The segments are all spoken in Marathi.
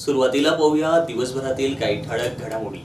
सुरुवातीला पाहूया दिवसभरातील काही ठळक घडामोडी.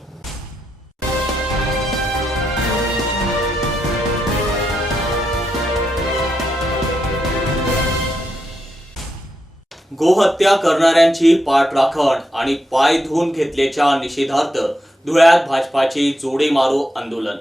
गोहत्या करणाऱ्यांची पाठराखण आणि पाय धुवून घेतल्याच्या निषेधार्थ धुळ्यात भाजपाचे जोडे मारो आंदोलन.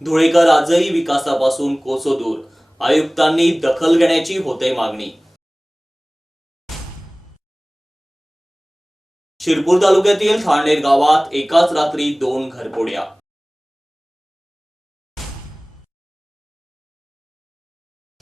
धुळेकर आजही विकासापासून कोसो दूर. आयुक्तांनी दखल घेण्याची होते मागणी. शिरपूर तालुक्यातील थाळनेर गावात एकाच रात्री दोन घरपोड्या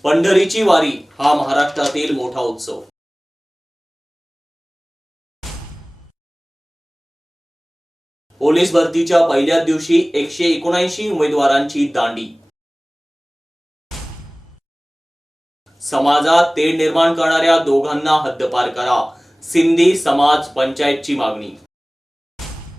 पंढरीची वारी हा महाराष्ट्रातील मोठा उत्सव. पोलीस भरतीच्या पहिल्याच दिवशी एकशे एकोणऐंशी उमेदवारांची दांडी. समाजात तेढ निर्माण करणाऱ्या दोघांना हद्दपार करा. सिंधी समाज पंचायतची मागणी.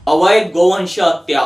अवैध गोवंश हत्या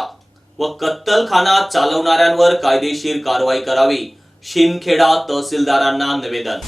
व कत्तलखाना चालवणाऱ्यांवर कायदेशीर कारवाई करावी शिंदखेडा तहसीलदारांना निवेदन.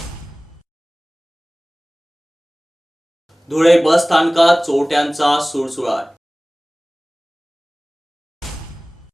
धुळे बस स्थानकात चोरट्यांचा सुळसुळाट.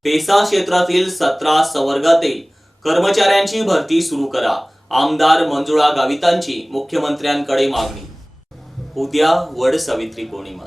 पेसा क्षेत्रातील सतरा संवर्गातील कर्मचाऱ्यांची भरती सुरू करा आमदार मंजुळा गावितांची मुख्यमंत्र्यांकडे मागणी. उद्या वड सावित्री पौर्णिमा.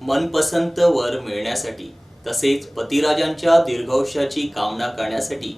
मनपसंत वर मिळण्यासाठी तसेच पतिराजांच्या दीर्घायुष्याची कामना करण्यासाठी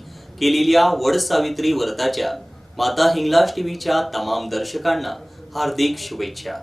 केलेल्या वड सावित्री व्रताच्या माता हिंगलाज टीव्हीच्या तमाम दर्शकांना हार्दिक शुभेच्छा.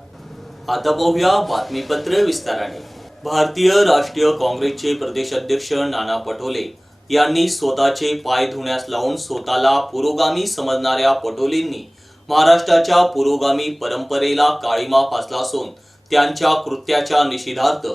आता पाहूया बातमीपत्र विस्ताराने. भारतीय राष्ट्रीय काँग्रेसचे प्रदेश अध्यक्ष नाना पटोले यांनी स्वतःचे पाय धुण्यास लावून स्वतःला पुरोगामी समजणाऱ्या पटोलेंनी महाराष्ट्राच्या पुरोगामी परंपरेला काळीमा फासला असून त्यांच्या कृत्याच्या निषेधार्थ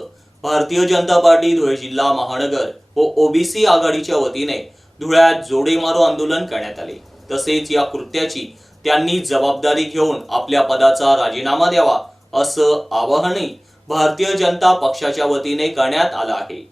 भारतीय जनता पार्टी धुळे जिल्हा महानगर व ओबीसी आघाडीच्या वतीने धुळ्यात जोडेमारो आंदोलन करण्यात आले. तसेच या कृत्याची त्यांनी जबाबदारी घेऊन आपल्या पदाचा राजीनामा द्यावा असं आवाहनही भारतीय जनता पक्षाच्या वतीने करण्यात आलं आहे.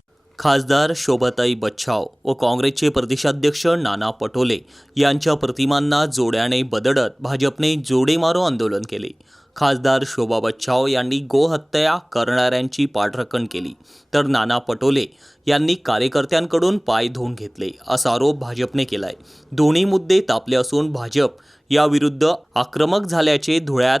खासदार शोभाताई बच्छाव व काँग्रेसचे प्रदेशाध्यक्ष नाना पटोले यांच्या प्रतिमांना जोड्याने बदडत भाजपने जोडेमारो आंदोलन केले. खासदार शोभा बच्छाव यांनी गोहत्या करणाऱ्यांची पाठराखण केली. तर नाना पटोले यांनी कार्यकर्त्यांकडून पाय धुवून घेतले असा आरोप भाजपने केलाय. दोन्ही मुद्दे तापले असून भाजप याविरुद्ध आक्रमक झाल्याचे धुळ्यात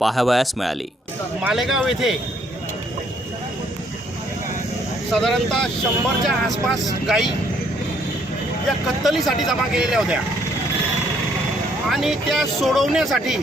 पाहावयास मिळाले. मालेगाव येथे साधारणतः शंभरच्या आसपास गायी या कत्तलीसाठी जमा केलेल्या होत्या. आणि त्या सोडवण्यासाठी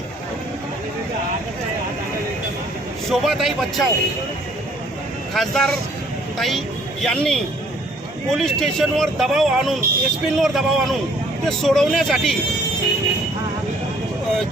शोभाताई बच्चाव खासदार ताई यांनी पोलीस स्टेशनवर दबाव आणून एस पींवर दबाव आणून ते सोडवण्यासाठी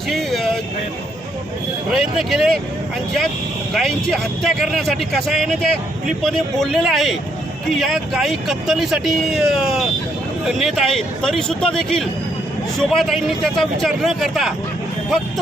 जी प्रयत्न केले आणि ज्या गायींची हत्या करण्यासाठी कसायाने त्या क्लिपमध्ये बोललेलं आहे की या गायी कत्तलीसाठी नेत आहे तरीसुद्धा देखील शोभाताईंनी त्याचा विचार न करता फक्त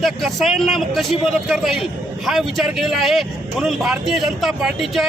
त्या कसायांना कशी मदत करता येईल हा विचार केलेला आहे. म्हणून भारतीय जनता पार्टीच्या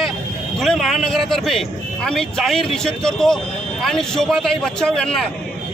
धुळे महानगरातर्फे आम्ही जाहीर निषेध करतो आणि शोभाताई बच्चाव यांना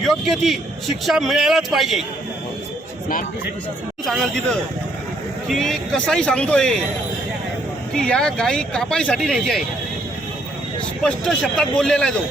योग्य ती शिक्षा मिळायलाच पाहिजे. सांगाल तिथं की कसाही सांगतोय की या गायी कापायसाठी न्यायची आहे. स्पष्ट शब्दात बोललेला आहे तो.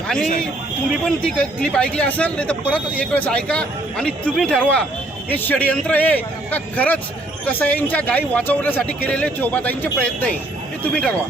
आणि तुम्ही पण ती क्लिप ऐकली असेल नाही तर परत एक वेळेस ऐका आणि तुम्ही ठरवा हे षडयंत्र आहे का खरंच कसाईंच्या गायी वाचवण्यासाठी केलेले शोभाताईंचे प्रयत्न आहे हे तुम्ही ठरवा.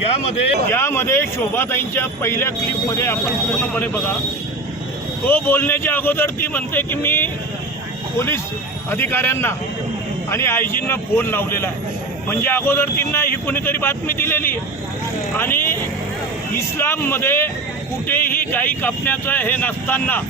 यामध्ये यामध्ये शोभाताईंच्या पहिल्या क्लिपमध्ये आपण पूर्णपणे बघा. तो बोलण्याच्या अगोदर ती म्हणते की मी पोलीस अधिकाऱ्यांना आणि आयजींना फोन लावलेला आहे. म्हणजे अगोदर तिंना ही कुणीतरी बातमी दिलेली आणि इस्लाममध्ये कुठेही गायी कापण्याचं हे नसताना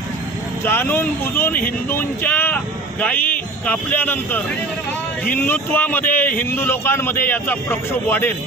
जाणून बुजून हिंदूंच्या गायी कापल्यानंतर हिंदुत्वामध्ये हिंदू लोकांमध्ये याचा प्रक्षोभ वाढेल.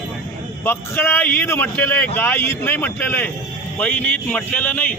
बकरा ईद म्हटलेलं आहे गाय ईद नाही म्हटलेलं आहे बैल ईद म्हटलेलं नाही.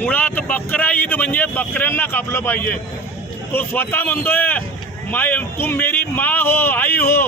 मुळात बकरा ईद म्हणजे बकऱ्यांना कापलं पाहिजे. तो स्वतः म्हणतोय माय तुम मेरी माँ हो आई हो.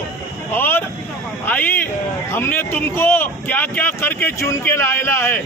और आई हमने तुमको क्या क्या करके चुन के लायला है।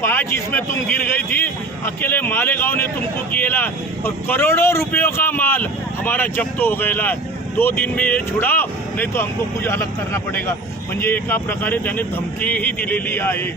पाँच इसमें तुम गिर गई थी अकेले मालेगांव ने तुमको किएला और करोड़ों रुपयों का माल हमारा जप्त हो गेला है। दो दिन में ये छुडाव नहीं तो हमको कुछ अलग करना पडेगा। म्हणजे एका प्रकारे त्याने धमकीही दिलेली आहे.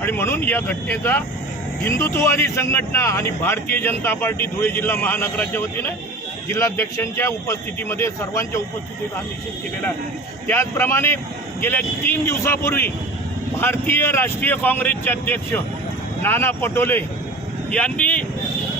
आणि म्हणून या घटनेचा हिंदुत्ववादी संघटना आणि भारतीय जनता पार्टी धुळे जिल्हा महानगराच्या वतीने जिल्हाध्यक्षांच्या उपस्थितीमध्ये सर्वांच्या उपस्थितीत हा निश्चित केलेला आहे. त्याचप्रमाणे गेल्या तीन दिवसापूर्वी भारतीय राष्ट्रीय काँग्रेसचे अध्यक्ष नाना पटोले यांनी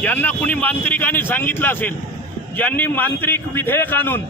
यांना कुणी मांत्रिकाने सांगितलं असेल ज्यांनी मांत्रिक विधेयक आणून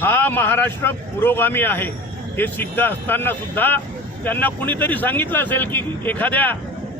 हा महाराष्ट्र पुरोगामी आहे हे सिद्ध असताना सुद्धा त्यांना कुणीतरी सांगितलं असेल की एखाद्या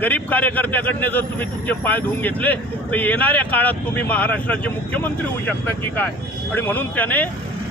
गरीब कार्यकर्त्याकडनं जर तुम्ही तुमचे पाय धुवून घेतले तर येणाऱ्या काळात तुम्ही महाराष्ट्राचे मुख्यमंत्री होऊ शकता की काय? आणि म्हणून त्याने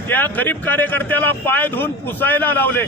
त्या गरीब कार्यकर्त्याला पाय धुवून पुसायला लावले.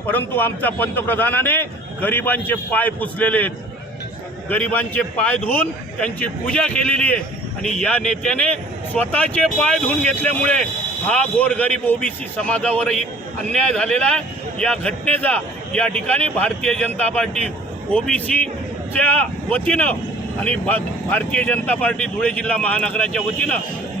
परंतु आमच्या पंतप्रधानाने गरिबांचे पाय पुसलेले आहेत. गरिबांचे पाय धुवून त्यांची पूजा केलेली आहे. आणि या नेत्याने स्वतःचे पाय धुवून घेतल्यामुळे हा गोरगरीब ओबीसी समाजावरही अन्याय झालेला आहे. या घटनेचा या ठिकाणी भारतीय जनता पार्टी ओबीसीच्या वतीनं आणि भा भारतीय जनता पार्टी धुळे जिल्हा महानगराच्या वतीनं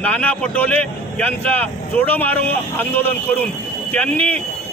नाना पटोले यांचा जोडो मारो आंदोलन करून त्यांनी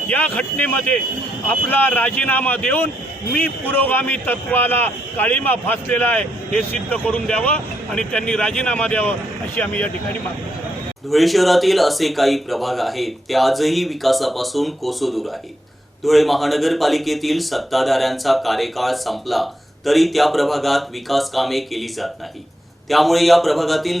या घटनेमध्ये आपला राजीनामा देऊन मी पुरोगामी तत्वाला काळीमा फासलेला आहे हे सिद्ध करून द्यावं आणि त्यांनी राजीनामा द्यावं अशी आम्ही या ठिकाणी मागणी धुळे शहरातील असे काही प्रभाग आहेत ते आजही विकासापासून कोसो दूर आहेत. धुळे महानगरपालिकेतील सत्ताधाऱ्यांचा कार्यकाळ संपला तरी त्या प्रभागात विकास कामे केली जात नाही. त्यामुळे या प्रभागातील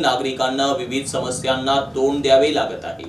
नागरिकांना विविध समस्यांना तोंड द्यावे लागत आहे.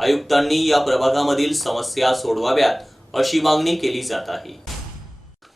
आयुक्तांनी या प्रभागामधील समस्या सोडवाव्यात अशी मागणी केली जात आहे.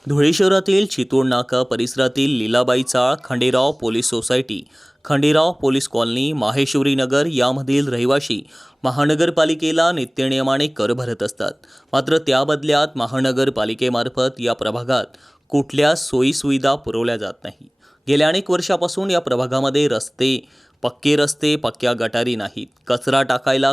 धुळे शहरातील चितूर नाका परिसरातील लीलाबाई चाळ Khanderao police society Khanderao police colony Maheshwari Nagar यामधील रहिवाशी महानगरपालिकेला नित्यनियमाने कर भरत असतात. मात्र त्या बदल्यात महानगरपालिकेमार्फत या प्रभागात कुठल्या सोयीसुविधा पुरवल्या जात नाही. गेल्या अनेक वर्षापासून या प्रभागामध्ये रस्ते पक्के रस्ते पक्क्या गटारी नाहीत. कचरा टाकायला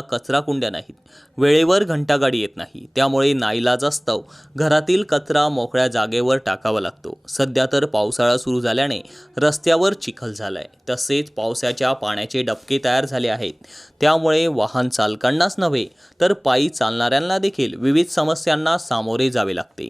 कचरा कुंड्या नाहीत. वेळेवर घंटागाडी येत नाही. त्यामुळे नाईलाजास्तव घरातील कचरा मोकळ्या जागेवर टाकावा लागतो. सध्या तर पावसाळा सुरू झाल्याने रस्त्यावर चिखल झालाय. तसेच पावसाच्या पाण्याचे डबके तयार झाले आहेत. त्यामुळे वाहन चालकांनाच नव्हे तर पायी चालणाऱ्यांना देखील विविध समस्यांना सामोरे जावे लागते.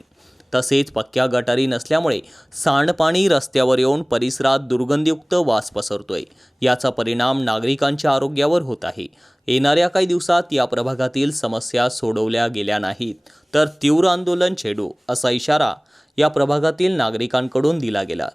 तसेच पक्क्या गटारी नसल्यामुळे सांडपाणी रस्त्यावर येऊन परिसरात दुर्गंधयुक्त वास पसरतोय. याचा परिणाम नागरिकांच्या आरोग्यावर होत आहे. येणाऱ्या काही दिवसात या प्रभागातील समस्या सोडवल्या गेल्या नाहीत तर तीव्र आंदोलन छेडू असा इशारा या प्रभागातील नागरिकांकडून दिला गेला.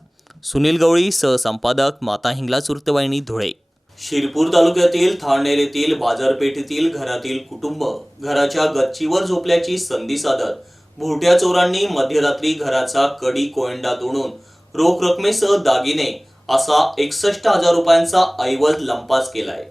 सुनील गवळी सहसंपादक माता हिंगला चुरतवाहिनी धुळे. शिरपूर तालुक्यातील थाळनेर येथील बाजारपेठेतील घरातील कुटुंब घराच्या गच्चीवर झोपल्याची संधी साधत भोरट्या चोरांनी मध्यरात्री घराचा कडी कोयंडा तोडून रोख रकमेसह दागिने असा एकसष्ट हजार रुपयांचा ऐवज लंपास केलाय.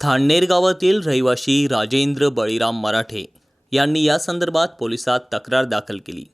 थांडनेर गावातील रहिवाशी राजेंद्र बळीराम मराठे यांनी या संदर्भात पोलिसात तक्रार दाखल केली.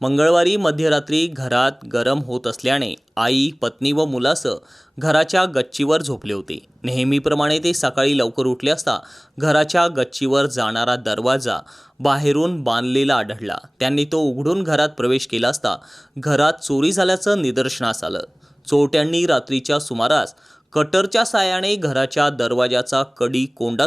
मंगळवारी मध्यरात्री घरात गरम होत असल्याने आई पत्नी व मुलासह घराच्या गच्चीवर झोपले होते. नेहमीप्रमाणे ते सकाळी लवकर उठले असता घराच्या गच्चीवर जाणारा दरवाजा बाहेरून बांधलेला आढळला. त्यांनी तो उघडून घरात प्रवेश केला असता घरात चोरी झाल्याचं निदर्शनास आलं. चोरट्यांनी रात्रीच्या सुमारास कटरच्या सायाने घराच्या दरवाजाचा कडी कोंडा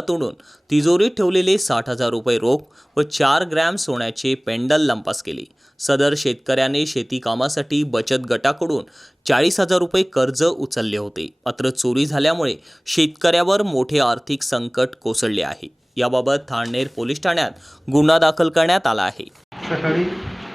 तोडून तिजोरीत ठेवलेले साठ हजार रुपये रोख व चार ग्रॅम सोन्याचे पेंडल लंपास केले. सदर शेतकऱ्याने शेती कामासाठी बचत गटाकडून चाळीस हजार रुपये कर्ज उचलले होते. मात्र चोरी झाल्यामुळे शेतकऱ्यावर मोठे आर्थिक संकट कोसळले आहे. याबाबत थाळनेर पोलीस ठाण्यात गुन्हा दाखल करण्यात आला आहे. सकाळी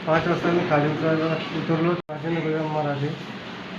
पाच वाजता मी खाली उतरायला उतरलो. महाराजे.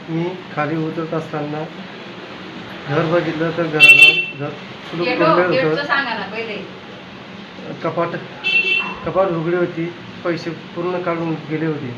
मी खाली उतरत असताना घर बघितलं तर घराला घर होतं. कपाट कपाट उघडी होती. पैसे पूर्ण काढून गेले होते.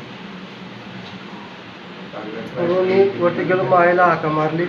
म्हणून मी वरती गेलो मायला हाका मारली.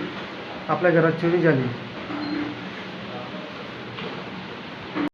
आपल्या घरात चोरी झाली.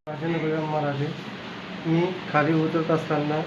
राजेंद्र बळीराम महाराजे मी खाली उतरत असताना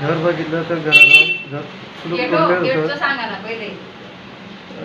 घर बघितलं तर घराला घर कुलूप होतं.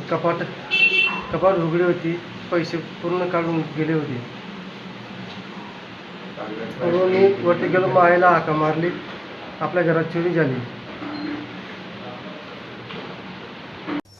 कपाट कपाट उघडी होती. पैसे पूर्ण काढून गेले होते. म्हणून मी वरती गेलो मायला हाका मारली. आपल्या घरात चोरी झाली.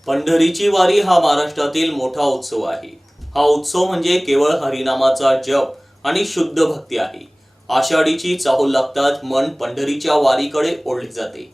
पंढरीची वारी हा महाराष्ट्रातील मोठा उत्सव आहे. हा उत्सव म्हणजे केवळ हरिनामाचा जप आणि शुद्ध भक्ती आहे. आषाढीची चाहूल लागतात मन पंढरीच्या वारीकडे ओढले जाते.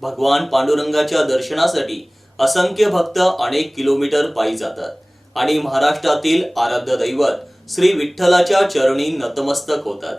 भगवान पांडुरंगाच्या दर्शनासाठी असंख्य भक्त अनेक किलोमीटर पायी जातात आणि महाराष्ट्रातील आराध्य दैवत श्री विठ्ठलाच्या चरणी नतमस्तक होतात.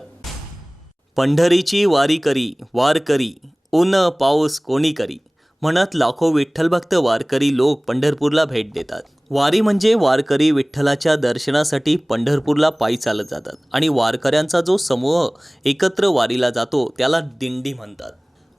पंढरीची वारी करी वार करी ऊन पाऊस कोणी करी. म्हणत लाखो विठ्ठल भक्त वारकरी लोक पंढरपूरला भेट देतात. वारी म्हणजे वारकरी विठ्ठलाच्या दर्शनासाठी पंढरपूरला पायी चालत जातात आणि वारकऱ्यांचा जो समूह एकत्र वारीला जातो त्याला दिंडी म्हणतात.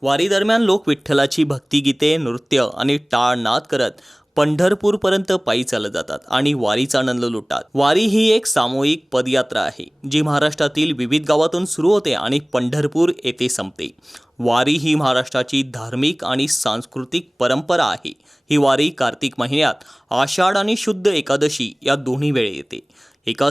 वारी दरम्यान लोक विठ्ठलाची भक्तिगीते नृत्य आणि टाळ नाद करत पंढरपूरपर्यंत पायी चालत जातात आणि वारीचा आनंद लुटतात. वारी ही एक सामूहिक पदयात्रा आहे जी महाराष्ट्रातील विविध गावातून सुरू होते आणि पंढरपूर येथे संपते. वारी ही महाराष्ट्राची धार्मिक आणि सांस्कृतिक परंपरा आहे. ही वारी कार्तिक महिन्यात आषाढ आणि शुद्ध एकादशी या दोन्ही वेळे येते. एका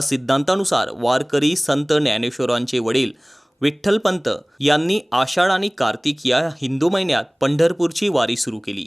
सिद्धांतानुसार वारकरी संत ज्ञानेश्वरांचे वडील विठ्ठलपंत यांनी आषाढ आणि कार्तिक या हिंदू महिन्यात पंढरपूरची वारी सुरू केली.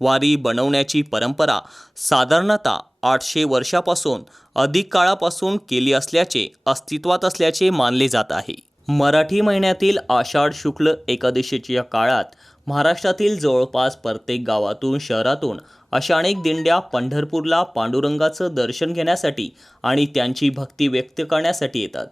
वारी बनवण्याची परंपरा साधारणतः आठशे वर्षापासून अधिक काळापासून केली असल्याचे अस्तित्वात असल्याचे मानले जात आहे. मराठी महिन्यातील आषाढ शुक्ल एकादशीच्या काळात महाराष्ट्रातील जवळपास प्रत्येक गावातून शहरातून अशा अनेक दिंड्या पंढरपूरला पांडुरंगाचं दर्शन घेण्यासाठी आणि त्यांची भक्ती व्यक्त करण्यासाठी येतात.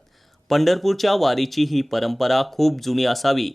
पंढरपूरच्या वारीची ही परंपरा खूप जुनी असावी.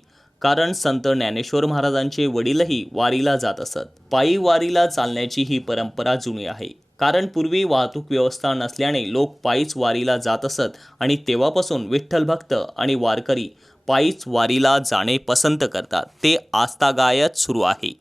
कारण संत ज्ञानेश्वर महाराजांचे वडीलही वारीला जात असत. पायी वारीला चालण्याची ही परंपरा जुनी आहे. कारण पूर्वी वाहतूक व्यवस्था नसल्याने लोक पायीच वारीला जात असत आणि तेव्हापासून विठ्ठल भक्त आणि वारकरी पायीच वारीला जाणे पसंत करतात. ते आस्थागायत सुरू आहे.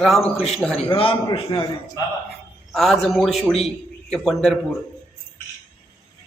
रामकृष्ण हरी. रामकृष्ण हरी. आज मोडशोडी ते पंढरपूर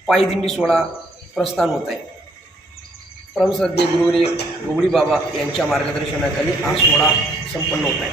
पायदिंडी सोहळा प्रस्थान होत आहे. परमश्रद्धे गुरुवरे गुगडी बाबा यांच्या मार्गदर्शनाखाली हा सोहळा संपन्न होत आहे.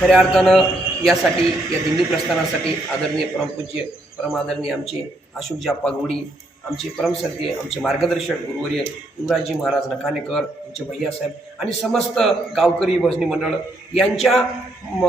खऱ्या अर्थानं यासाठी या दिंडी प्रस्थानासाठी आदरणीय परमपूज्य परमादरणीय आमचे अशोकजी आप्पा गवडी आमचे परमसद्य आमचे मार्गदर्शक गुरुवर्य युवराजजी महाराज नखानेकर आमचे भैयासाहेब आणि समस्त गावकरी भजनी मंडळ यांच्या म,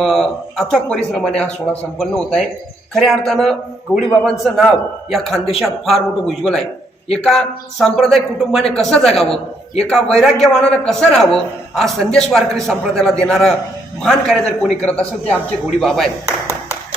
अथक परिश्रमाने हा सोहळा संपन्न होत आहे. खऱ्या अर्थानं गवळीबाबांचं नाव या खानदेशात फार मोठं उज्ज्वल आहे. एका सांप्रदायिक कुटुंबाने कसं जगावं एका वैराग्यवानानं कसं राहावं हा संदेश वारकरी संप्रदायाला देणारा महान कार्य जर कोणी करत असेल ते आमचे घोडी बाबा आहेत.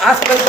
आजपर्यंत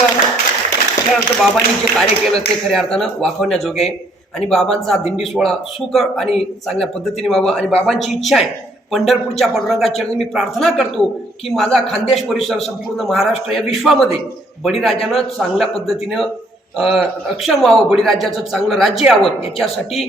खऱ्या अर्थ बाबांनी जे कार्य केलं ते खऱ्या अर्थानं वाखवण्याजोगे आहे. आणि बाबांचा दिंडी सोहळा सुख आणि चांगल्या पद्धतीने व्हावं आणि बाबांची इच्छा आहे. पंढरपूरच्या पांडुरंगाचरणी मी प्रार्थना करतो की माझा खानदेश परिसर संपूर्ण महाराष्ट्र या विश्वामध्ये बळीराजानं चांगल्या पद्धतीनं रक्षण व्हावं बळीराजाचं चांगलं राज्य यावं याच्यासाठी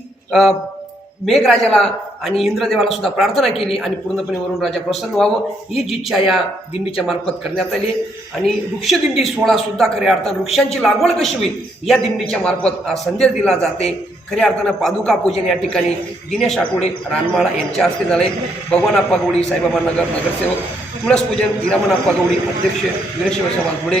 मेघराजाला आणि इंद्रदेवाला सुद्धा प्रार्थना केली आणि पूर्णपणे वरून राजा प्रसन्न व्हावं हीच इच्छा या दिंडीच्या मार्फत करण्यात आली. आणि वृक्षदिंडी सोहळासुद्धा खऱ्या अर्थानं वृक्षांची लागवड कशी होईल या दिंडीच्या मार्फत संदेश दिला जाते. खऱ्या अर्थानं पादुका पूजन या ठिकाणी दिनेश आठवडे रानमाळा यांच्या हस्ते झाले. भगवान आप्पा गवडी साईबाबा नगर नगरसेवक तुळस पूजन हिरामन आप्पा अध्यक्ष वीरशैव समाज धुळे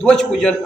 ध्वजपूजन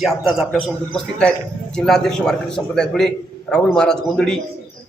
जे आत्ताच आपल्यासोबत उपस्थित आहेत जिल्हाध्यक्ष वारकरी संप्रदाय धुळे राहुल महाराज गोंधळी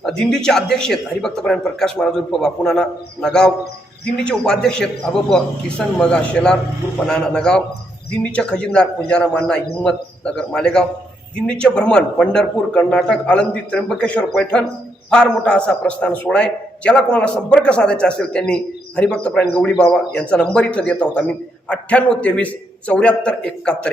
दिंडीचे अध्यक्ष आहेत हरिभक्तपरायण प्रकाश महाराज उर्फ बापुनाना नगाव दिंडीचे उपाध्यक्ष आहेत अबप किसन मगा शेलार उर्फ नाना नगाव दिंडीचे खजिनदार पुंजारा मान्ना हिम्मत नगर मालेगाव दिंडीचे भ्रमण पंढरपूर कर्नाटक आळंदी त्र्यंबकेश्वर पैठण फार मोठा असा प्रस्थान सोहळा आहे ज्याला कोणाला संपर्क साधायचा असेल त्यांनी हरिभक्तप्राण गवळी बाबा यांचा नंबर इथं देत आहोत आम्ही. अठ्ठ्याण्णव तेवीस चौऱ्याहत्तर एकाहत्तर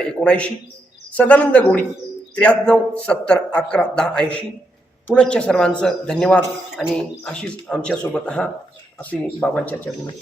एकोणऐंशी. सदानंद गवळी त्र्याण्णव सत्तर अकरा दहा ऐंशी. पुनश्च सर्वांचं धन्यवाद आणि अशीच आमच्यासोबत हा अशी बाबांच्या चरणी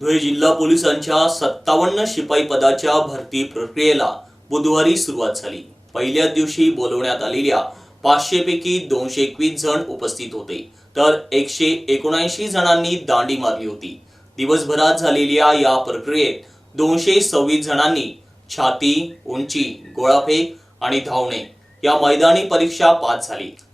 धुळे जिल्हा पोलिसांच्या सत्तावन्न शिपाई पदाच्या भरती प्रक्रियेला बुधवारी सुरुवात झाली. पहिल्या दिवशी बोलवण्यात आलेल्या पाचशे पैकी दोनशे एकवीस जण उपस्थित होते तर एकशे एकोणऐंशी जणांनी दांडी मारली होती. दिवसभरात झालेल्या या प्रक्रियेत दोनशे सव्वीस जणांनी छाती उंची गोळाफेक आणि धावणे या मैदानी परीक्षा पास झाली.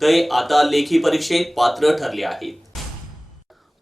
ते आता लेखी परीक्षेत पात्र ठरले आहेत.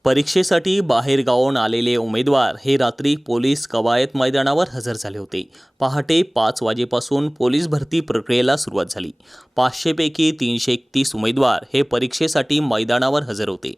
परीक्षेसाठी बाहेरगावून आलेले उमेदवार हे रात्री पोलीस कवायत मैदानावर हजर झाले होते. पहाटे पाच वाजेपासून पोलीस भरती प्रक्रियेला सुरुवात झाली. पाचशेपैकी तीनशे एकतीस उमेदवार हे परीक्षेसाठी मैदानावर हजर होते.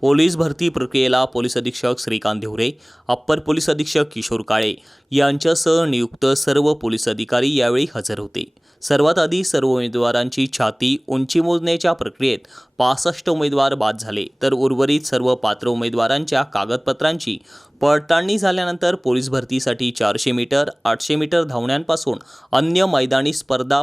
पोलीस भरती प्रक्रियेला पोलीस अधीक्षक श्रीकांत धिवरे अप्पर पोलीस अधीक्षक किशोर काळे यांच्यासह नियुक्त सर्व पोलीस अधिकारी यावेळी हजर होते. सर्वात आधी सर्व उमेदवारांची छाती उंची मोजण्याच्या प्रक्रियेत पासष्ट उमेदवार बाद झाले तर उर्वरित सर्व पात्र उमेदवारांच्या कागदपत्रांची पडताळणी झाल्यानंतर पोलीस भरतीसाठी चारशे मीटर आठशे मीटर धावण्यांपासून अन्य मैदानी स्पर्धा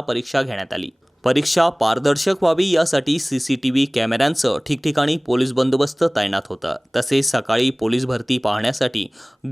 परीक्षा घेण्यात आली. परीक्षा पारदर्शक व्हावी यासाठी सी सी टी व्ही कॅमेऱ्यांचं ठिकठिकाणी पोलीस बंदोबस्त तैनात होता. तसेच सकाळी पोलीस भरती पाहण्यासाठी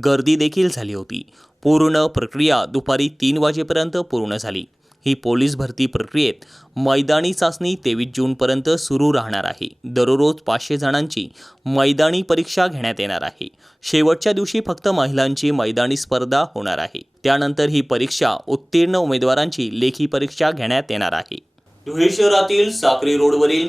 गर्दी देखील झाली होती. पूर्ण प्रक्रिया दुपारी तीन वाजेपर्यंत पूर्ण झाली. ही पोलीस भरती प्रक्रियेत मैदानी चाचणी तेवीस जूनपर्यंत सुरू राहणार आहे. दररोज पाचशे जणांची मैदानी परीक्षा घेण्यात येणार आहे. शेवटच्या दिवशी फक्त महिलांची मैदानी स्पर्धा होणार आहे. त्यानंतर ही परीक्षा उत्तीर्ण उमेदवारांची लेखी परीक्षा घेण्यात येणार आहे. धुळे शहरातील साक्री रोडवरील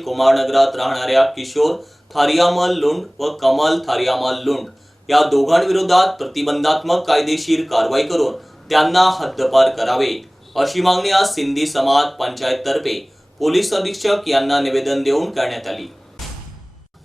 कुमारनगरात राहणाऱ्या किशोर थारियामल लुंड व कमल थारियामल लुंड या दोघांविरोधात प्रतिबंधात्मक कायदेशीर कारवाई करून त्यांना हद्दपार करावे. अशी मागणी आज सिंधी समाज पंचायततर्फे पोलीस अधीक्षक यांना निवेदन देऊन करण्यात आली.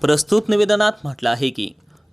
प्रस्तुत निवेदनात म्हटलं आहे की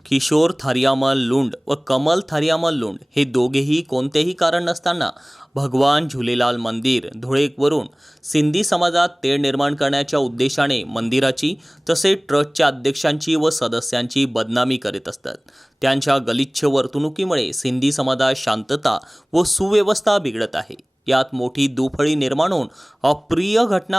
किशोर थारियामल लुंड व कमल थारियामल लुंड हे दोघेही कोणतेही कारण नसताना भगवान झुलेलाल मंदिर धुळेवरून सिंधी समाजात तेढ निर्माण करण्याच्या उद्देशाने मंदिराची तसेच ट्रस्टच्या अध्यक्षांची व सदस्यांची बदनामी करीत असतात. त्यांच्या गलिच्छ वर्तणुकीमुळे सिंधी समाजात शांतता व सुव्यवस्था बिघडत आहे. यात मोठी दुफळी निर्माण होऊन अप्रिय घटना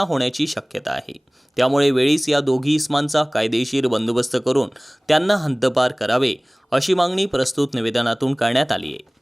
होण्याची शक्यता आहे. त्यामुळे वेळीच या दोघी इस्मांचा कायदेशीर बंदोबस्त करून त्यांना हद्दपार करावे अशी मागणी प्रस्तुत निवेदनातून करण्यात आली आहे.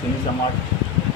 सिंधी समाज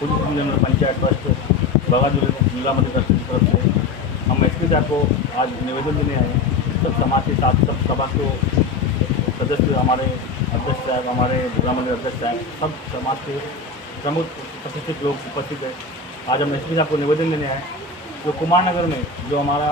इंजन पंचायत ट्रस्ट बगा ज़िले मध्य ट्रस्ट की तरफ़ से हम एस पी साहब को आज निवेदन देने आए सब समाज के साथ, सब सभा को सदस्य, हमारे अध्यक्ष साहब, हमारे जिला मंदिर अध्यक्ष साहब, सब समाज के प्रमुख प्रतिष्ठित लोग उपस्थित हैं। आज हम एस पी साहब को निवेदन देने आए जो कुमार नगर में जो हमारा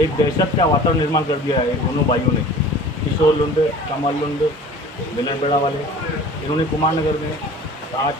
एक दहशत का वातावरण निर्माण कर दिया है दोनों भाइयों ने, किशोर लुंड, कमल लुंड बेलनबेड़ा वाले, इन्होंने कुमार नगर में आज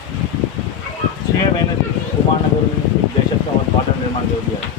छः महीने से कुमार नगर में दहशत का उद्घाटन निर्माण कर दिया है।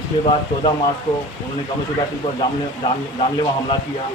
इसके बाद चौदह मार्च को उन्होंने कमल सिंह पर जान जानलेवा हमला किया।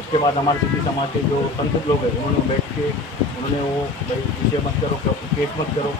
उसके बाद हमारे सिंधी समाज के जो संत लोग हैं, उन्होंने बैठ के, उन्होंने वो भाई विषय मत करो केस मत करो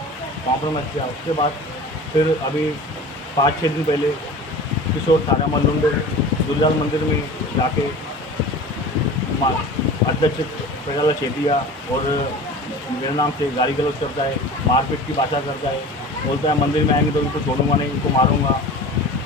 कॉम्प्रोमाइज़ किया। उसके बाद फिर अभी पाँच छः दिन पहले किशोर थाना मल्लुंड, दुर्गाल मंदिर में जाके अध्यक्ष प्रजाला छेदिया और मेरे नाम से गाली गलौज करता है, मारपीट की भाषा करता है, बोलता है, मंदिर में आएँगे तो इनको छोड़ूँगा नहीं इनको मारूँगा।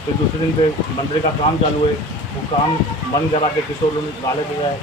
फिर दूसरे दिन पे मंदिर का काम चालू है वो काम बंद करा के किशोर लोग गाले देता है।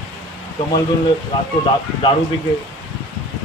कमल दुल रात को दारू पी के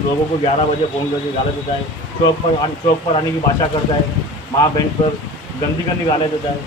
लोगों को 11 बजे फ़ोन करके गाले देता है। चौक पर चौक पर आने की भाषा करता है। माँ बहन पर गंदी गंदी गाले देता है।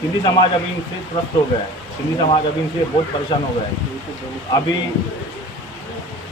सिंधी समाज अभी इनसे त्रस्त हो गया है। सिंधी समाज अभी इनसे बहुत परेशान हो गया है। अभी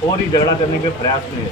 और ही झगड़ा करने के प्रयास में है।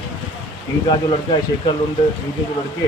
इनका जो लड़का है, शेखर लुंड, इनके जो लड़के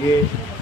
ये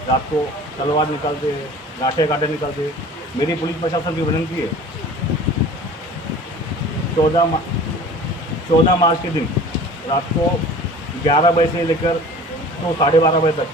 रात को तलवार निकालते हैं गाठे गाठे निकालते हैं। मेरी पुलिस प्रशासन की विनंती है, चौदह मा, चौदह मार्च के दिन रात को ग्यारह बजे से लेकर तो साढ़े बारह बजे तक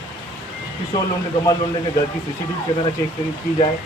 किशोर लुंड, कमल लुंड के घर की सी सीसीटीवी कैमरा चेक की जाए,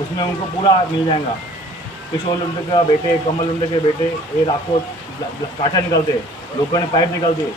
उसमें उनको पूरा मिल जाएगा। किशोर लुंड का बेटे, कमल लुंड के बेटे, ये रात को काठा निकालते ने पाइप निकाल निकालते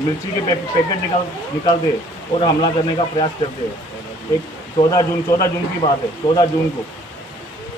मिर्ची के पैकेट निकाल निकाल निकालते और हमला करने का प्रयास करते हैं एक चौदह जून चौदह जून की बात है, चौदह जून को।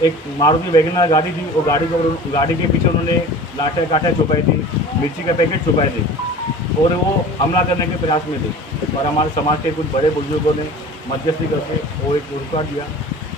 एक मारुति वैगनर गाड़ी थी, वो गाड़ी को गाड़ी के पीछे उन्होंने लाठे काठे छुपाई थी, मिर्ची का पैकेट छुपाए थे और वो हमला करने के प्रयास में थे। और हमारे समाज के कुछ बड़े बुज़ुर्गों ने मध्यस्थी करके वो एक पुरस्कार दिया।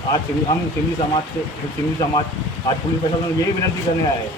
आज हम सिंधी समाज से सिंधी समाज, आज पुलिस प्रशासन यही विनंती करने आए हैं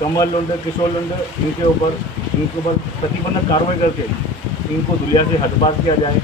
कमल लुंड किशोर लुंड इनके ऊपर इनके ऊपर प्रतिबंधक कार्रवाई करके इनको दुनिया से हदबार किया जाए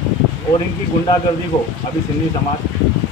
और इनकी गुंडागर्दी को अभी सिंधी समाज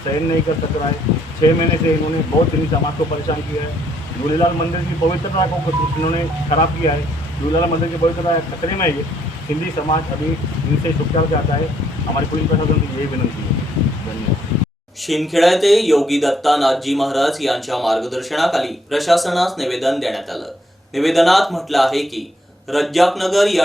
सहन नहीं कर सक रहा है। छः महीने से इन्होंने बहुत सिंधी समाज को परेशान किया है। झूलेलाल मंदिर की पवित्रता को इन्होंने खराब किया है। झूलेलाल मंदिर की पवित्रता खतरे में है। सिंधी समाज अभी इनसे छुटकारा चाहता है। हमारे पुलिस प्रशासन की यही विनंती है। धन्यवाद। शिंदखेडा योगी दत्ता नाथजी महाराज यांच्या मार्गदर्शनाखाली प्रशासनास निवेदन देण्यात आलं. निवेदनात म्हटलं आहे की रज्जाकनगर या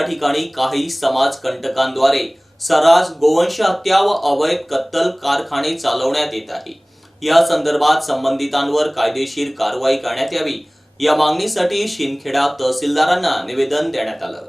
ठिकाणी काही समाज कंटकांद्वारे सरास गोवंश हत्या व अवैध कत्तल कारखाने चालवण्यात येत आहे. या संदर्भात संबंधितांवर कायदेशीर कारवाई करण्यात यावी. या मागणीसाठी शिंदखेडा तहसीलदारांना निवेदन देण्यात आलं.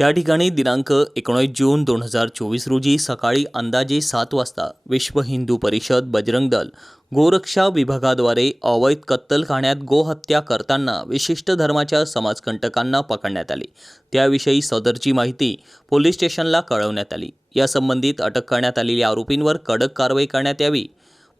त्या ठिकाणी दिनांक एकोणीस जून दोन हजार चोवीस रोजी सकाळी अंदाजे सात वाजता विश्व हिंदू परिषद बजरंग दल गोरक्षा विभागाद्वारे अवैध कत्तलखान्यात गोहत्या करताना विशिष्ट धर्माच्या समाजकंटकांना पकडण्यात आले. त्याविषयी सदरची माहिती पोलीस स्टेशनला कळवण्यात आली. या संबंधित अटक करण्यात आलेल्या आरोपींवर कडक कारवाई करण्यात यावी.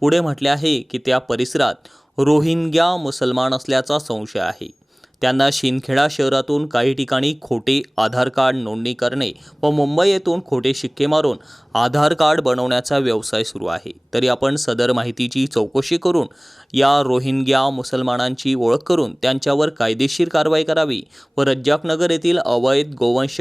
पुढे म्हटले आहे की त्या परिसरात रोहिंग्या मुसलमान असल्याचा संशय आहे. त्यांना शिंदखेडा शहरातून काही ठिकाणी खोटे आधार कार्ड नोंदणी करणे व मुंबई येथून खोटे शिक्के मारून आधार कार्ड बनवण्याचा व्यवसाय सुरू आहे. तरी आपण सदर माहितीची चौकशी करून या रोहिंग्या मुसलमानांची ओळख करून त्यांच्यावर कायदेशीर कारवाई करावी व रज्जाकनगर येथील अवैध गोवंश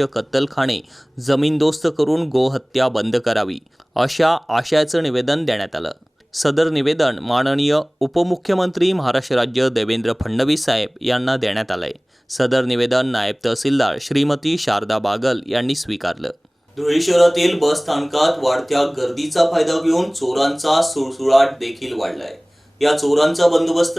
कत्तलखाने जमीनदोस्त करून गोहत्या बंद करावी अशा आशयाचं निवेदन देण्यात आलं. सदर निवेदन माननीय उपमुख्यमंत्री महाराष्ट्र राज्य देवेंद्र फडणवीस साहेब यांना देण्यात आलंय. सदर निवेदन नायब तहसीलदार श्रीमती शारदा बागल यांनी स्वीकारलं. धुळे शहरातील बस स्थानकात वाढत्या गर्दीचा फायदा घेऊन चोरांचा सुळसुळाट देखील वाढलाय. या चोरांचा बंदोबस्त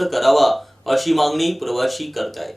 करावा अशी मागणी प्रवासी करताय.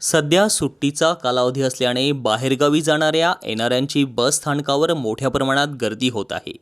सध्या सुट्टीचा कालावधी असल्याने बाहेरगावी जाणाऱ्या येणाऱ्यांची बस स्थानकावर मोठ्या प्रमाणात गर्दी होत आहे.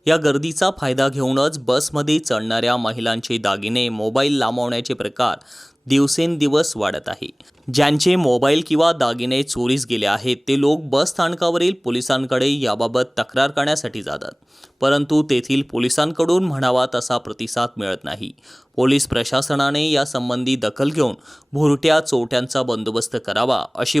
या गर्दीचा फायदा घेऊनच बसमध्ये चढणाऱ्या महिलांचे दागिने मोबाईल लांबवण्याचे प्रकार दिवसेंदिवस वाढत आहे. ज्यांचे मोबाईल किंवा दागिने चोरीस गेले आहेत ते लोक बस स्थानकावरील पोलिसांकडे याबाबत तक्रार करण्यासाठी जातात. परंतु तेथील पोलिसांकडून म्हणावा तसा प्रतिसाद मिळत नाही. पोलीस प्रशासनाने यासंबंधी दखल घेऊन भुरट्या चोरट्यांचा बंदोबस्त करावा अशी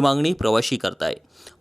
मागणी प्रवासी करताय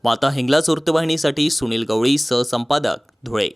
माता हिंगलाज वृत्तवाहिनीसाठी सुनील गवळी सहसंपादक धुळे.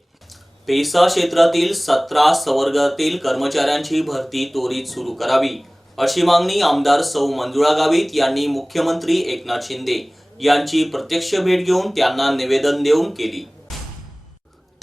पेसा क्षेत्रातील सतरा संवर्गातील कर्मचाऱ्यांची भरती त्वरित सुरू करावी. अशी मागणी आमदार सौ मंजुळा गावित यांनी मुख्यमंत्री एकनाथ शिंदे यांची प्रत्यक्ष भेट घेऊन त्यांना निवेदन देऊन केली.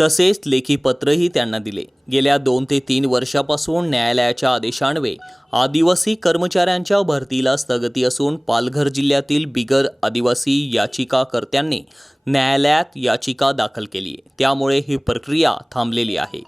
तसेच लेखी पत्रही त्यांना दिले. गेल्या दोन ते तीन वर्षापासून न्यायालयाच्या आदेशान्वये आदिवासी कर्मचाऱ्यांच्या भरतीला स्थगिती असून पालघर जिल्ह्यातील बिगर आदिवासी याचिकाकर्त्यांनी न्यायालयात याचिका दाखल केली. आहे त्यामुळे ही प्रक्रिया थांबलेली आहे.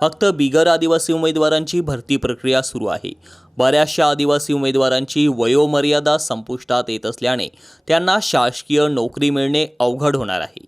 फक्त बिगर आदिवासी उमेदवारांची भरती प्रक्रिया सुरू आहे. बऱ्याचशा आदिवासी उमेदवारांची वयोमर्यादा संपुष्टात येत असल्याने त्यांना शासकीय नोकरी मिळणे अवघड होणार आहे.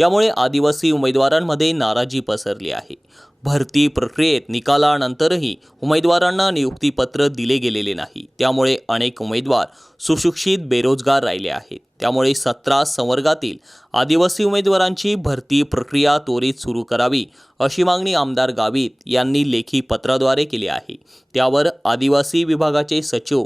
यामुळे आदिवासी उमेदवारांमध्ये नाराजी पसरली आहे. भरती प्रक्रियेत निकालानंतरही उमेदवारांना नियुक्तीपत्र दिले गेलेले नाही. त्यामुळे अनेक उमेदवार सुशिक्षित बेरोजगार राहिले आहेत. त्यामुळे सतरा संवर्गातील आदिवासी उमेदवारांची भरती प्रक्रिया त्वरित सुरू करावी अशी मागणी आमदार गावित यांनी लेखी पत्राद्वारे केली आहे. त्यावर आदिवासी विभागाचे सचिव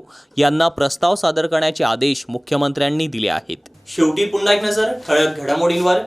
यांना प्रस्ताव सादर करण्याचे आदेश मुख्यमंत्र्यांनी दिले आहेत. शेवटी पुन्हा एक नजर ठळक घडामोडींवर.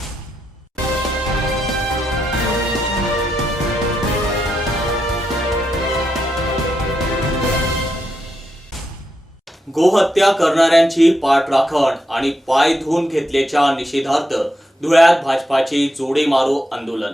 गोहत्या करणाऱ्यांची पाठराखण आणि पाय धुवून घेतल्याच्या निषेधार्थ धुळ्यात भाजपाचे जोडे मारो आंदोलन.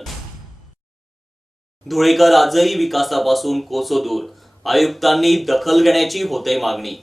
धुळेकर आजही विकासापासून कोसो दूर. आयुक्तांनी दखल घेण्याची होते मागणी.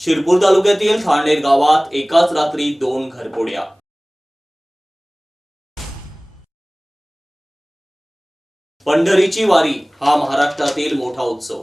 शिरपूर तालुक्यातील ठाणेर गावात एकाच रात्री दोन घरपोड्या पंढरीची वारी हा महाराष्ट्रातील मोठा उत्सव.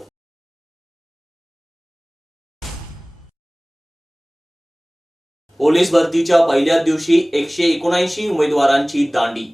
पोलीस भरतीच्या पहिल्याच दिवशी एकशे एकोणऐंशी उमेदवारांची दांडी.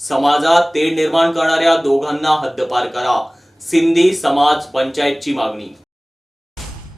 समाजात तेढ निर्माण करणाऱ्या दोघांना हद्दपार करा सिंधी समाज पंचायतची मागणी.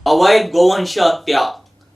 अवैध गोवंश हत्या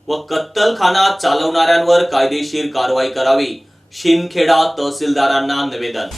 व कत्तलखाना चालवणाऱ्यांवर कायदेशीर कारवाई करावी शिंदखेडा तहसीलदारांना निवेदन.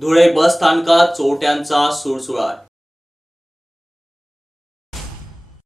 धुळे बस स्थानकात चोरट्यांचा सुळसुळाट.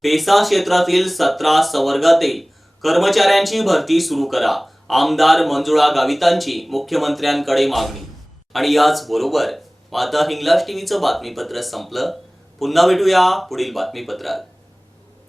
पेसा क्षेत्रातील सतरा संवर्गातील कर्मचाऱ्यांची भरती सुरू करा. आमदार मंजुळा गावितांची मुख्यमंत्र्यांकडे मागणी. आणि याच बरोबर माता हिंगलाज टीव्हीचं बातमीपत्र संपलं. पुन्हा भेटूया पुढील बातमीपत्रात.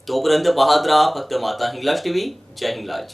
तोपर्यंत पाहत राहा फक्त माता हिंगलाज टीव्ही. जय हिंगलाज.